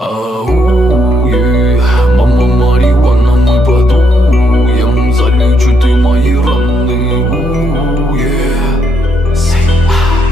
Ау, е, мама марихуана, мы подуем Залечу ты мои раны, у, е.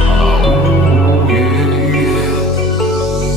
Ау, е, е.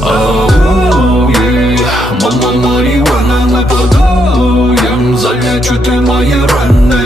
Ау, е, мама марихуана, мы подуем Залечу ты мои раны,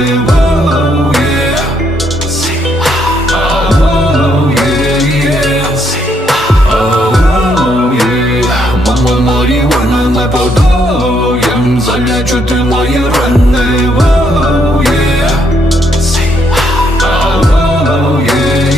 Ты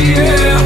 е.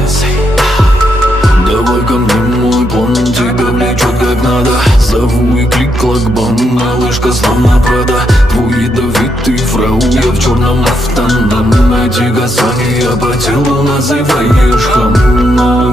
Давай ко мне мой план, тебя влечет надо. Зову и клик клакбан, малышка словно Прада. Твой ядовитый фрау, я в черном автоном Эти касания по телу называешь хам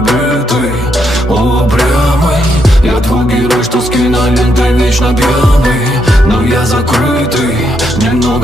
Я твой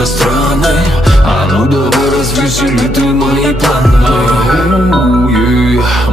странный А ну давай развесели ты мои планы.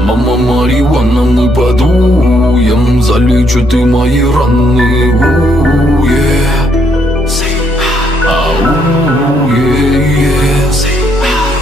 Мама марихуана, мы подуем Залечу ты мои раны.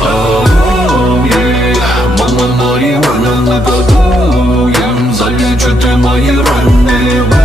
Ау, е. Мама марихуана, мы подуем Залечу ты мои раны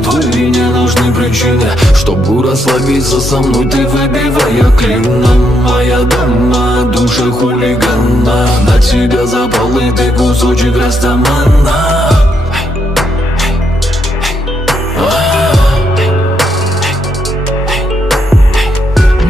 твои не нужны причины. Чтобы расслабиться со мной, ты выбивая клином Моя дама, душа хулигана. На тебя запал и ты кусочек растамана.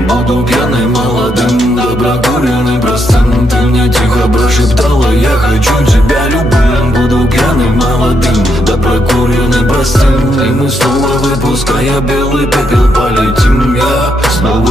Буду пьяным, молодым, доброкуренным, простым. Ты мне тихо прошептала, я хочу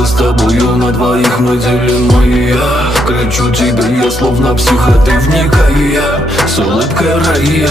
с тобою на двоих мы делим мои я Кричу тебе, я словно психа, ты вникая. С улыбкой рая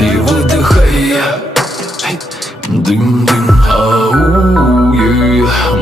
и выдыхая. Дым, дым, ау.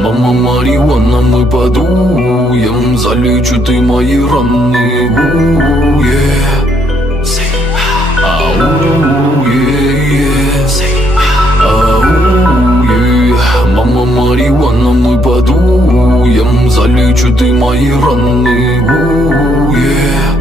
Мама марихуана, мы подуем. Залечу ты мои раны, у, е. Мама марихуана, мы подуем мои раны, у, е.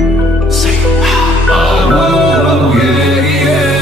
Ау, е, е.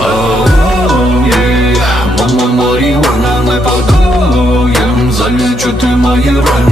Ау, е. Мама марихуана, мы подуем Залечу ты мои раны,